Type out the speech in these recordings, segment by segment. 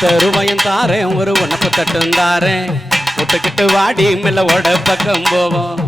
முட்டையும் தாரேன் ஒரு உணப்பு தட்டும் தாரேன் ஒட்டுக்கிட்டு வாடி மெல்ல ஓட பக்கம் போவோம்.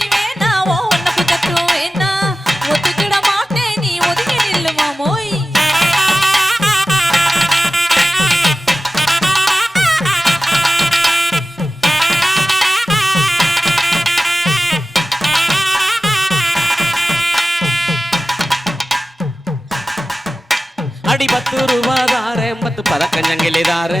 பறக்கஞ்சங்கிலிதாரு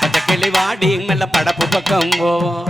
பச்சை கிளி வாடி மெல்ல படப்பு பக்கம் போவோம்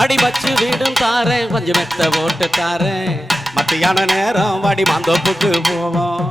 அடி வச்சு வீடும் தாரேன் கொஞ்சம் மெத்த போட்டு தாரேன் மத்தியான நேரம் வாடி மாந்தோப்புக்கு போவோம்.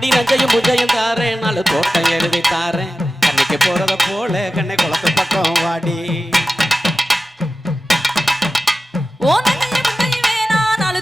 அடி நஞ்சையும் முஞ்சையும் தாரேன். நாலு தோட்டம் எழுதி தாரேன். கண்ணைக்கு போறத போல கண்ணை குளத்து பக்கம் வாடி.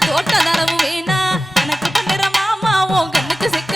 தோட்ட தரவு வேணா. எனக்கு பண்ணுற மாமா உன் கண்ணுக்கு சிக்க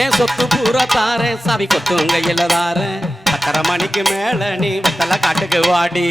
ஏன் சொத்து பூரா தாரேன் சாவி கொத்தும் கையில தாரேன் பத்தரை மணிக்கு மேல நீ வெத்தலை காட்டுக்கு வாடி.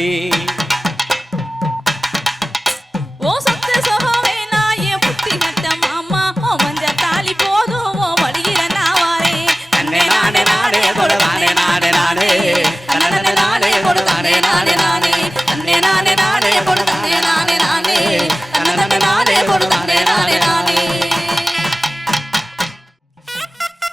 ஓ சொத்து சொகம் நான் என் புத்தி கட்ட மாமா. ஓ மஞ்ச தாலி போதும் ஓ மடியில நான் வாரேன் தன்னே நானே நானே தொட நானே நானே. நானே தன்னே நானே தொட நானே நானே.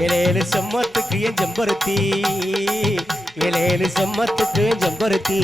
ஏழேழு செம்மத்துக்கு என் ஜம்பருத்தி ஏழேழு செம்மத்துக்கு என் செம்பருத்தி.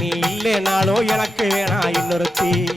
நீ இல்லைனாலும் எனக்கு வேணா இன்னொருத்தி.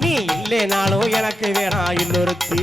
நீ இல்லைனாலும் எனக்கு வேணா இன்னொருத்தி.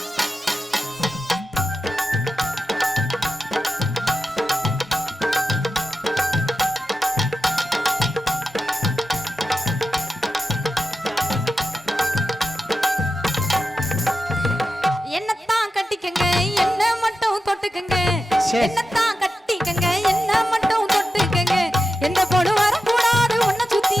என்னத்தான் கட்டிக்கங்க என்ன மட்டும் தொட்டுக்கங்க. எந்த பொடு வரக்கூடாது உன்னை சுத்தி.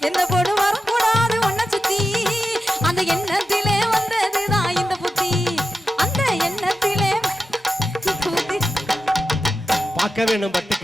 எந்த பொடு வரக்கூடாது உன்னை சுத்தி. அந்த எண்ணத்திலே வந்ததுதான் இந்த புத்தி. அந்த எண்ணத்திலே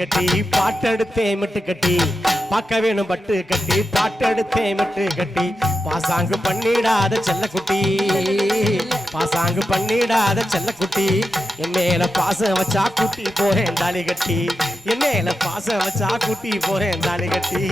கட்டி பாட்டெடுத்தே மிட்டு கட்டி. பார்க்க வேணும் பட்டு கட்டி பாட்டெடுத்தே மிட்டு கட்டி. பாசாங்கு பண்ணிடாத செல்லக்குட்டி. பாசாங்கு பண்ணிடாத செல்லக்குட்டி. என் மேல பாசம் வச்சா குட்டி போறேன் தாலி கட்டி. என் மேல பாசம் வச்சா குட்டி போறேன் தாலி கட்டி.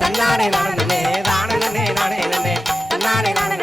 தன்னானே நானே தானே நானே நானே தன்னானே நானே.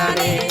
நானே